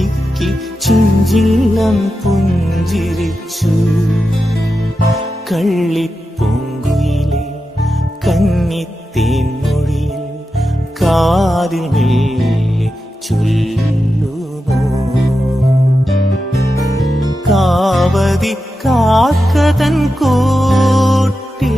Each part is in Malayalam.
ചിക്കി ചിഞ്ചില്ലം പുഞ്ചിരിച്ചു. കള്ളിപ്പൂങ്കുയിലെ കന്നിത്തേൻമൊഴിയിൽ കാതിൽ മെല്ലെ ചൊല്ലുമോ? കാവതി കാക്കതൻ കൂട്ടി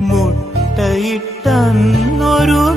മുട്ടയിട്ടന്നൊരു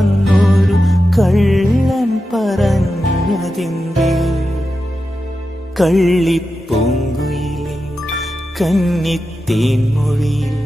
പാറിപ്പറന്നൊരു കള്ളൻ പറഞ്ഞതിന്റെ കള്ളിപ്പൂങ്കുയിലെ കന്നിത്തേൻമൊഴിയിൽ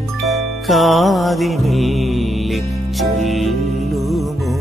കാതിമേലെ ചൊല്ലുമോ?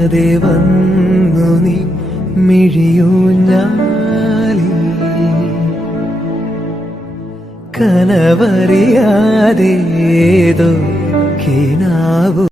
മിഴിയറിയാതെ വന്നു നീ മിഴിയൂ ഞാലി ഏതോ കിനാവു